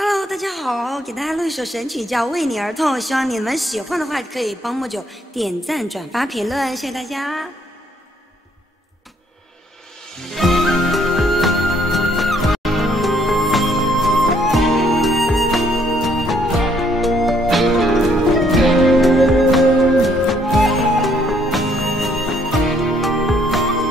Hello，大家好，给大家录一首神曲叫《为你而痛》，希望你们喜欢的话可以帮莫九点赞、转发、评论，谢谢大家。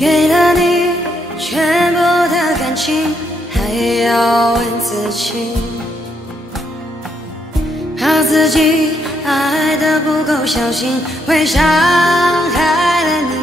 给了你全部的感情，还要问自己，怕自己爱的不够小心，会伤害了你。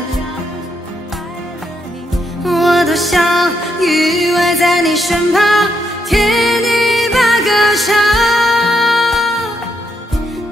我多想依偎在你身旁，听你把歌唱。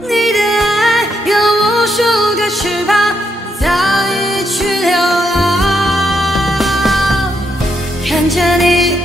你的爱有无数个翅膀，早已着你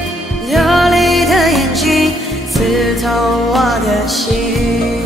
流泪的眼睛，刺痛我的心。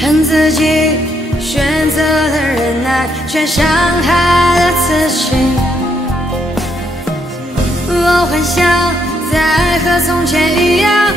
恨自己选择了忍耐，却伤害了自己。我幻想再和从前一样，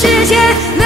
世界没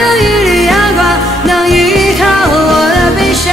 有一缕阳光能依靠我的悲伤。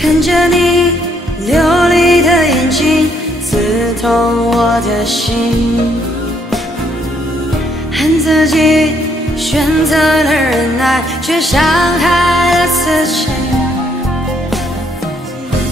看着你流离的眼睛，刺痛我的心。自己选择了忍耐，却伤害了自己。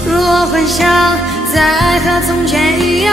我幻想再和从前一样，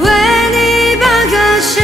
为你把歌唱。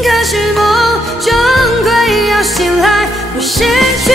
可是梦终归要醒来，我失去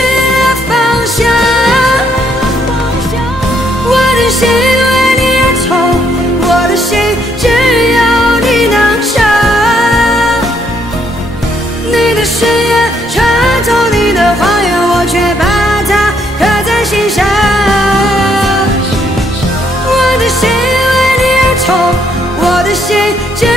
心只有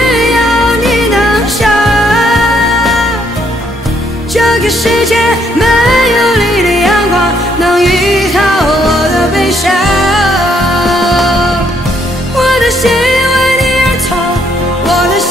你能伤。这个世界没有你的阳光能依靠我的悲伤。我的心为你而痛，我的心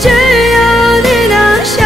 只有你能伤。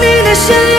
你的誓言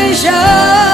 飞翔。